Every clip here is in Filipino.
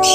Hello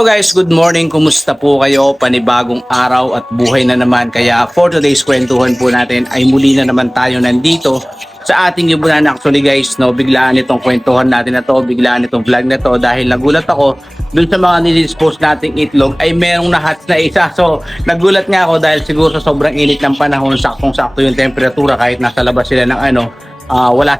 guys, good morning. Kumusta po kayo? Panibagong araw at buhay na naman. Kaya for today's kwentuhan po natin ay muli na naman tayo nandito sa ating libunan. Actually guys, no, biglaan itong kwentuhan natin na to, biglaan itong vlog na to dahil nagulat ako dun sa mga nilidispose nating itlog ay merong nahatch na isa. So, nagulat nga ako dahil siguro sa sobrang init ng panahon, saktong-sakto yung temperatura kahit nasa labas sila ng ano, ah, wala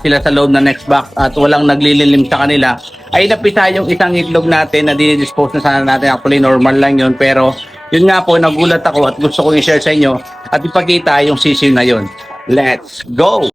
sila sa loob ng next box at walang naglililim sa kanila ay napisa yung isang itlog natin na dinidispose na sana natin actually normal lang yun pero yun nga po nagulat ako at gusto kong i-share sa inyo at ipakita yung sisiw na yun let's go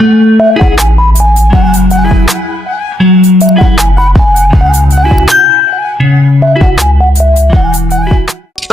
So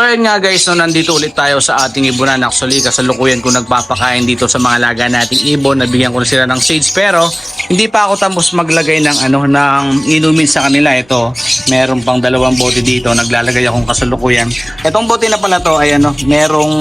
yun nga guys, no, nandito ulit tayo sa ating ibunan. Actually, kasalukuyan ko nagpapakain dito sa mga laga nating ibon. Nabigyan ko na sila ng sage pero hindi pa ako tapos maglagay ng ano ng inumin sa kanila. Ito, meron pang dalawang bote dito. Naglalagay akong kasalukuyan. Itong bote na pala to ay ano, merong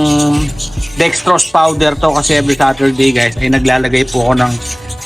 dextrose powder to kasi every Saturday guys ay naglalagay po ako ng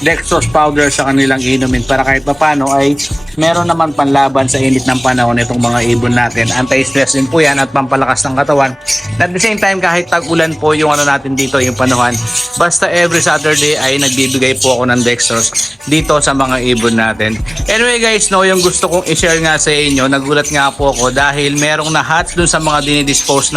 dextrose powder sa kanilang inumin para kahit papano ay meron naman panlaban sa init ng panahon itong mga ibon natin. Anti-stress din po yan at pampalakas ng katawan. At the same time kahit tag-ulan po yung ano natin dito yung panahon, basta every Saturday ay nagbibigay po ako ng dextrose dito sa mga ibon natin. Anyway guys, no, yung gusto kong i-share nga sa inyo, nagulat nga po ako dahil merong na-hatch dun sa mga dinidispose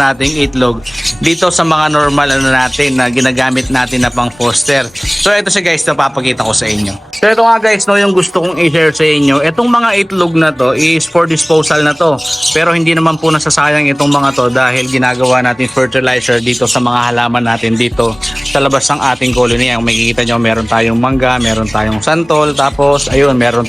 nating itlog dito sa mga normal ano natin na ginagamit natin na pang foster. So ito siya guys, napapakita ko sa inyo. So ito nga guys, no, yung gusto kong i-share sa inyo, itong mga itlog na to is for disposal na to. Pero hindi naman po nasasayang itong mga to dahil ginagawa natin fertilizer dito sa mga halaman natin dito sa labas ng ating colony. Ang makikita nyo, meron tayong mangga, meron tayong santol, tapos ayun, meron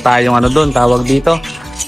tayong ano doon, tawag dito,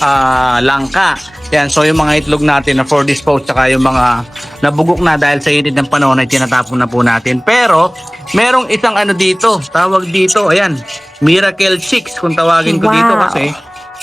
ah langka. Yan, so yung mga itlog natin na for dispose tsaka yung mga nabugok na dahil sa init ng panahon ay tinatapon na po natin. Pero merong isang ano dito, tawag dito, ayan, Miracle Chicks kung tawagin ko dito Wow. kasi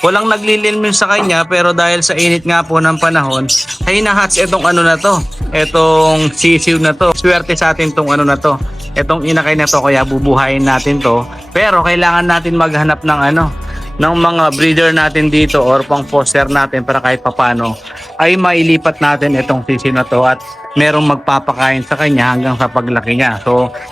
walang naglililim sa kanya pero dahil sa init nga po ng panahon ay nahatch itong ano na to itong sisiw na to swerte sa atin tong ano na to itong inakay na to kaya bubuhayin natin to pero kailangan natin maghanap ng ano ng mga breeder natin dito or pang foster natin para kahit papano ay mailipat natin itong sisiw na to at merong magpapakain sa kanya hanggang sa paglaki niya. So,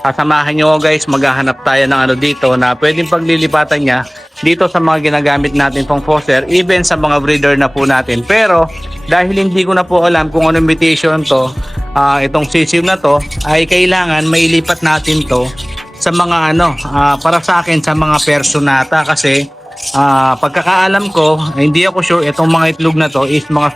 kasamahan nyo guys, maghahanap tayo ng ano dito na pwedeng paglilipatan niya dito sa mga ginagamit natin pang foster, even sa mga breeder na po natin. Pero, dahil hindi ko na po alam kung ano invitation to, ah, itong sisiw na to, ay kailangan mailipat natin to sa mga ano, ah, para sa akin sa mga personata kasi Ah, pagkakaalam ko, hindi ako sure itong mga itlog na to is mga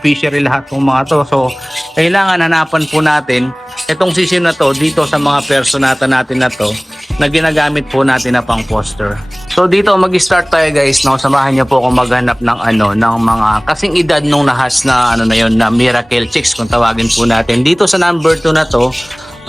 fishery lahat ng mga to. So, kailangan hanapan po natin itong sisim na to dito sa mga personata natin na to na ginagamit po natin na pang poster. So dito mag-start tayo guys, no. Samahan niyo po ako maghanap ng ano ng mga kasing edad nung nahas na ano na yon na Miracle Chicks kung tawagin po natin. Dito sa number 2 na to,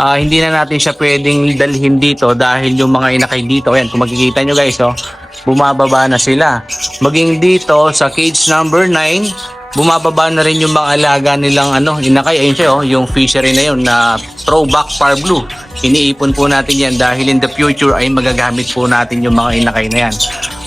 ah, hindi na natin siya pwedeng dalhin dito dahil yung mga inakay dito, ayan kung makikita nyo guys, oh, bumababa na sila. Maging dito sa cage number 9, bumababa na rin yung mga alaga nilang ano, inakay. Ayun siya, oh, yung fishery na yun na throwback par blue. Iniipon po natin yan dahil in the future ay magagamit po natin yung mga inakay na yan.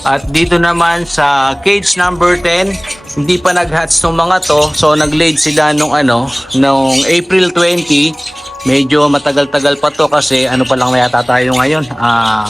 At dito naman sa cage number 10, hindi pa nag-hatch tong mga to. So nag-laid sila nung ano, nung April 20. Medyo matagal-tagal pa to kasi ano pa lang na yata tayo ngayon. Ah,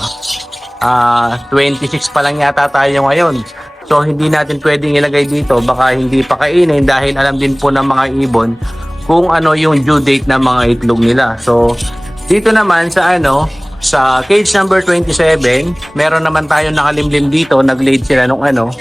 ah 26 pa lang yata tayo ngayon. So hindi natin pwedeng ilagay dito baka hindi pa kainin dahil alam din po ng mga ibon kung ano yung due date ng mga itlog nila. So dito naman sa ano sa cage number 27, meron naman tayo nakalimlim dito, nag-laid sila nung ano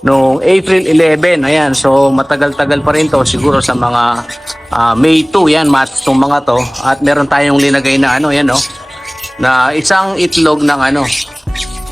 nung April 11. Ayan, so matagal-tagal pa rin to siguro sa mga ah, May 2 yan, match tong mga to. At meron tayong linagay na ano, yan oh, na isang itlog ng ano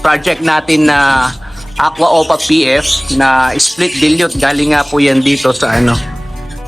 project natin na Aqua Opa PF na split dilute galing nga po yan dito sa ano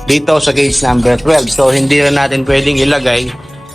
dito sa gauge number 12 so hindi rin natin pwedeng ilagay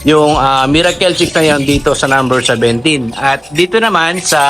yung ah, Miracle Chicks na yun dito sa number 17. At dito naman sa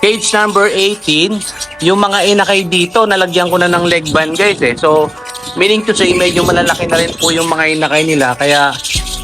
cage number 18, yung mga inakay dito, nalagyan ko na ng leg band guys eh. So, meaning to say, medyo malalaki na rin po yung mga inakay nila. Kaya,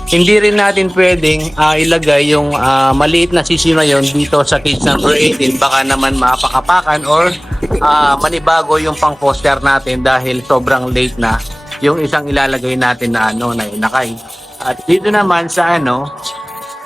hindi rin natin pwedeng ah, ilagay yung ah, maliit na sisi na yon dito sa cage number 18. Baka naman mapakapakan or ah, manibago yung pang poster natin dahil sobrang late na yung isang ilalagay natin na ano na inakay. At dito naman sa ano,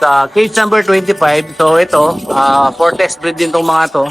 sa case number 25, so ito, ah, for test breed din tong mga to.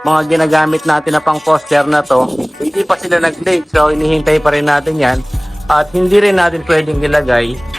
Mga ginagamit natin na pang poster na to. Hindi pa sila nag-late, so inihintay pa rin natin yan. At hindi rin natin pwedeng ilagay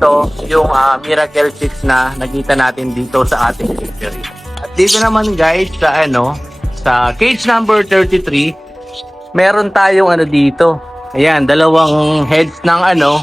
dito yung ah, Miracle 6 na nakita natin dito sa ating picture. At dito naman guys sa ano, sa cage number 33, meron tayong ano dito. Ayan, dalawang heads ng ano,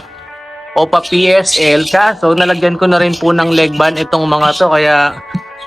OPA PSL kaso nalagyan ko na rin po ng leg band itong mga to kaya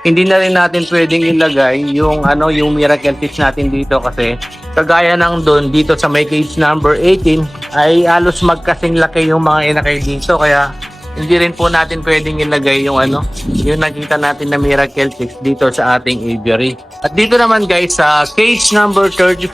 hindi na rin natin pwedeng ilagay yung ano yung miracle fish natin dito kasi kagaya ng doon dito sa may cage number 18 ay halos magkasing laki yung mga inakay dito kaya hindi rin po natin pwedeng ilagay yung ano yung nakita natin na miracle fish dito sa ating aviary. At dito naman guys sa cage number 34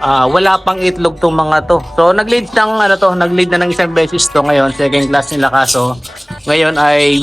ah, wala pang itlog tong mga to. So nag-lead ng ano to nag-lead na ng isang beses to ngayon second class nila. Kaso ngayon ay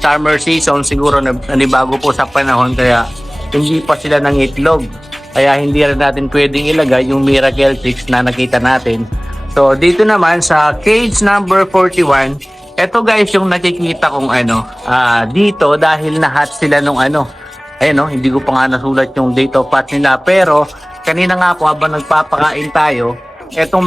summer season siguro na nanibago po sa panahon kaya hindi pa sila ng itlog. Kaya hindi rin natin pwedeng ilagay yung miracle chicks na nakita natin. So dito naman sa cage number 41 eto guys yung nakikita kong ano ah, dito dahil nahat sila nung ano ayun no hindi ko pa nga nasulat yung date of birth nila pero kanina nga po habang nagpapakain tayo etong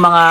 mga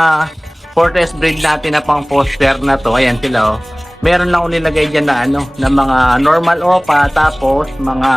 Fortress breed natin na pang poster na to ayan sila oh. Meron lang ako nilagay dyan na ano na mga normal opa tapos mga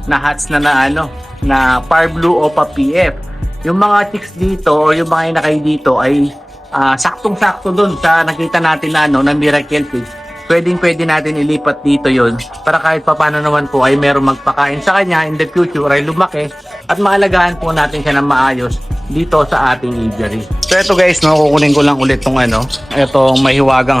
na hats na na ano na par blue opa PF yung mga chicks dito o yung mga inakay dito ay ah, saktong-sakto dun sa nakita natin na ano na miracle fish pwedeng pwede natin ilipat dito yon para kahit papano naman po ay meron magpakain sa kanya in the future ay lumaki at maalagaan po natin siya ng maayos dito sa ating aviary. So ito guys, no, kukunin ko lang ulit tong ano, itong mahiwagang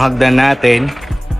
hagdan natin.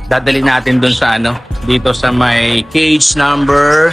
Dadali natin dun sa ano, dito sa may cage number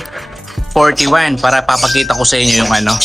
41 para papakita ko sa inyo yung ano,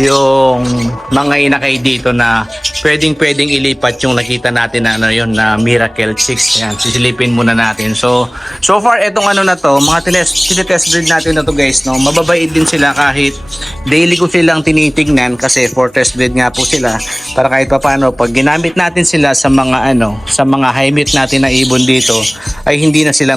yung mga inakay dito na pwedeng pwedeng ilipat yung nakita natin na ano yun na Miracle 6 yan sisilipin muna natin. So so far etong ano na to mga tinest, tinetest breed natin na to guys no? Mababait din sila kahit daily ko silang tinitignan kasi for test breed nga po sila. Para kahit papaano pag ginamit natin sila sa mga ano sa mga high meat natin na ibon dito ay hindi na sila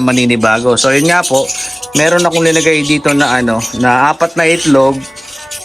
maninibago. So yun nga po meron akong nilagay dito na ano na apat na itlog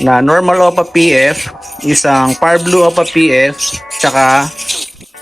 na normal OPA PF, isang par blue OPA PF, tsaka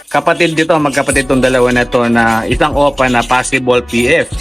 kapatid dito, magkapatid tong dalawa na to na isang OPA na possible PF.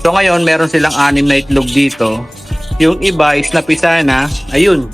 So ngayon, meron silang anim na itlog dito. Yung iba is napisa na, ayun.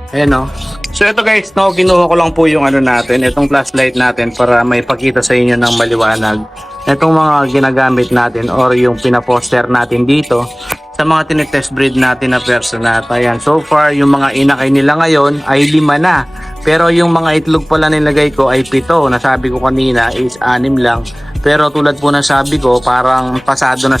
Ayan o. So ito guys, no, kinuha ko lang po yung ano natin, itong flashlight natin para may pakita sa inyo ng maliwanag. Itong mga ginagamit natin or yung pinaposter natin dito sa mga tinetest breed natin na personata. Ayan, so far yung mga inakay nila ngayon ay lima na. Pero yung mga itlog pala nilagay ko ay pito. Nasabi ko kanina is anim lang. Pero tulad po ng sabi ko, parang pasado na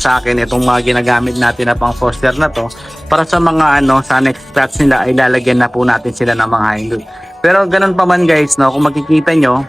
sa akin itong mga ginagamit natin na pang foster na to. Para sa mga ano, sa next batch nila ay lalagyan na po natin sila ng mga hindut. Pero ganun pa man guys, no, kung makikita nyo,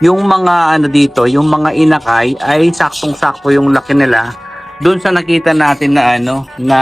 yung mga ano dito, yung mga inakay ay saktong-sakto yung laki nila doon sa nakita natin na ano na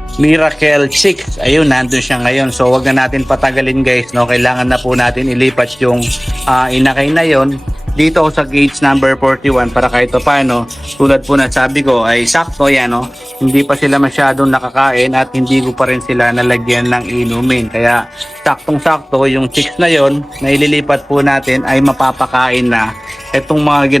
Miracle 6 ayun nandun siya ngayon. So wag na natin patagalin guys no? Kailangan na po natin ilipat yung ah, inakay na yon. Dito sa gauge number 41 para kahit pa paano tulad po na sabi ko ay sakto yan no? Hindi pa sila masyadong nakakain at hindi ko pa rin sila nalagyan ng inumin. Kaya saktong sakto yung 6 na yon na ililipat po natin ay mapapakain na itong mga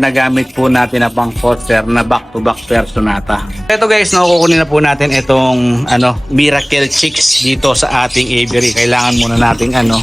ginagamit po natin na pang foster na back to back personata. Ito guys, no, na po natin itong ano, Miracle Chicks dito sa ating aviary. Kailangan muna nating ano,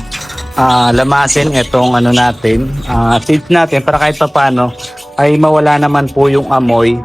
ah, lamasin itong ano natin, ah, seeds natin para kahit pa paano ay mawala naman po yung amoy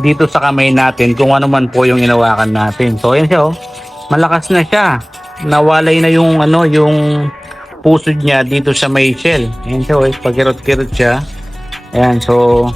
dito sa kamay natin kung ano man po yung inawakan natin. So ayan siya oh. Malakas na siya. Nawalay na yung ano, yung pusod niya dito sa may shell. Ayan siya oh, pagkirot-kirot siya. Ayan, so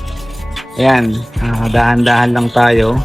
Ayan, ah, dahan-dahan lang tayo.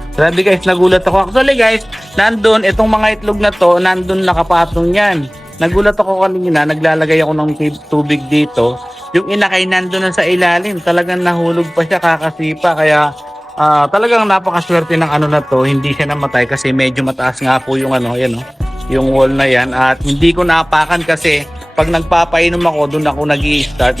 Grabe guys, nagulat ako. Actually guys, nandun, itong mga itlog na to, nandun nakapatong yan. Nagulat ako kanina, naglalagay ako ng tubig dito. Yung inakay nandun na sa ilalim, talagang nahulog pa siya kakasipa. Kaya ah, talagang napakaswerte ng ano na to, hindi siya namatay kasi medyo mataas nga po yung ano, yan oh, yung wall na yan. At hindi ko naapakan kasi pag nagpapainom ako, doon ako nag start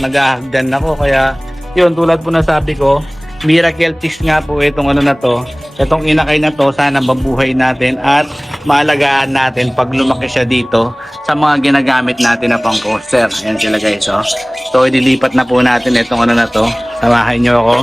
naghahagdan ako. Kaya yun, tulad po na sabi ko, miracle ticks nga po itong ano na to. Itong inakay na to, sana mabuhay natin at maalagaan natin pag lumaki siya dito sa mga ginagamit natin na pang poster. Ayan sila guys, oh. So, idilipat na po natin itong ano na to. Samahan nyo ako.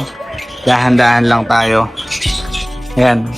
Dahan-dahan lang tayo. Ayan.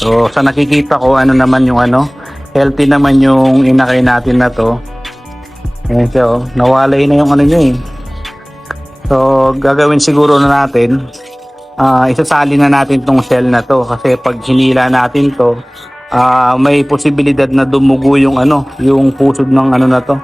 So, sa nakikita ko, ano naman yung ano, healthy naman yung inakay natin na to. Ayan siya, oh. Nawalay na yung ano niya eh. So, gagawin siguro na natin, ah isasali na natin tong cell na to kasi pag hinila natin to, ah may posibilidad na dumugo yung ano, yung pusod ng ano na to.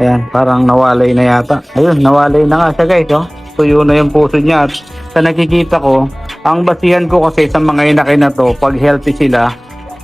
Ayan, parang nawalay na yata. Ayun, nawalay na nga siya guys, oh. Tuyo na yung pusod niya at sa nakikita ko, ang basihan ko kasi sa mga inakay na to, pag healthy sila,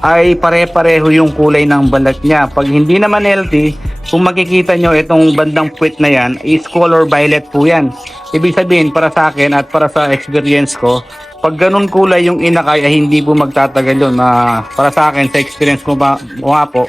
ay pare-pareho yung kulay ng balat niya. Pag hindi naman healthy, kung makikita nyo itong bandang puwit na yan, is color violet po yan. Ibig sabihin, para sa akin at para sa experience ko, pag ganun kulay yung inakay ay hindi po magtatagal yun. Na para sa akin, sa experience ko ba, nga po,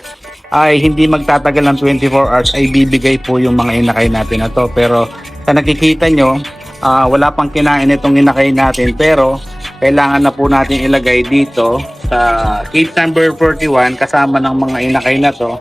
ay hindi magtatagal ng 24 hours ay bibigay po yung mga inakay natin na to. Pero sa nakikita nyo, ah, wala pang kinain itong inakay natin pero kailangan na po natin ilagay dito sa cage number 41 kasama ng mga inakay na to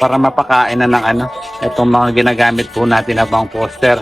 para mapakain na ng ano itong mga ginagamit po natin na pang poster.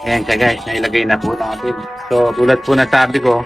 Ayan ka guys, nailagay na po natin. So tulad po na sabi ko,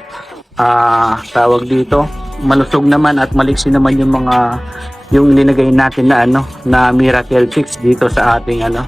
ah tawag dito, malusog naman at maliksi naman yung mga yung linagay natin na ano na miracle chicks dito sa ating ano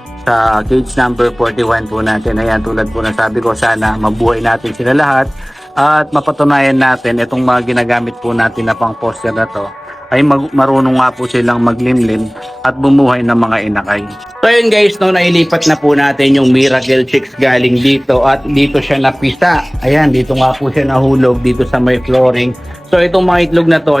sa cage number 41 po natin. Ayan, tulad po na sabi ko, sana mabuhay natin sila lahat at mapatunayan natin itong mga ginagamit po natin na pang poster na to ay marunong nga po silang maglimlim at bumuhay ng mga inakay. So yun guys, no, nailipat na po natin yung Miracle Chicks galing dito at dito siya napisa. Ayan, dito nga po siya nahulog dito sa may flooring. So itong mga itlog na to,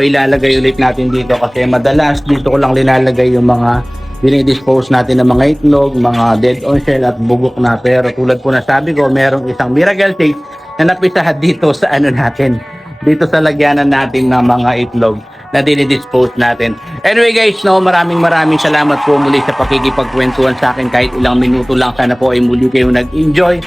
ilalagay ulit natin dito kasi madalas dito ko lang linalagay yung mga dinidispose natin ng mga itlog, mga dead on shell at bugok na. Pero tulad po na sabi ko, merong isang Miracle Chicks na napisahan dito sa ano natin, dito sa lagyanan natin ng mga itlog na dinidispose natin. Anyway guys, no, maraming maraming salamat po muli sa pakikipagkwentuhan sa akin kahit ilang minuto lang. Sana po ay muli kayong nag-enjoy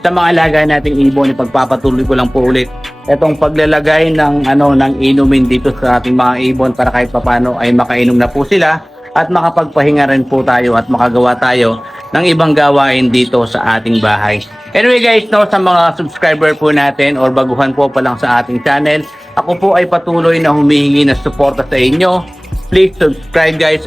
sa mga alaga nating ibon. Ipagpapatuloy ko lang po ulit itong paglalagay ng ano ng inumin dito sa ating mga ibon para kahit papano ay makainom na po sila at makapagpahinga rin po tayo at makagawa tayo ng ibang gawain dito sa ating bahay. Anyway guys, no, sa mga subscriber po natin or baguhan po pa lang sa ating channel, ako po ay patuloy na humihingi ng suporta sa inyo. Please subscribe guys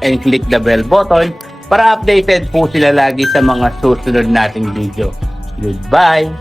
and click the bell button para updated po sila lagi sa mga susunod nating video. Goodbye!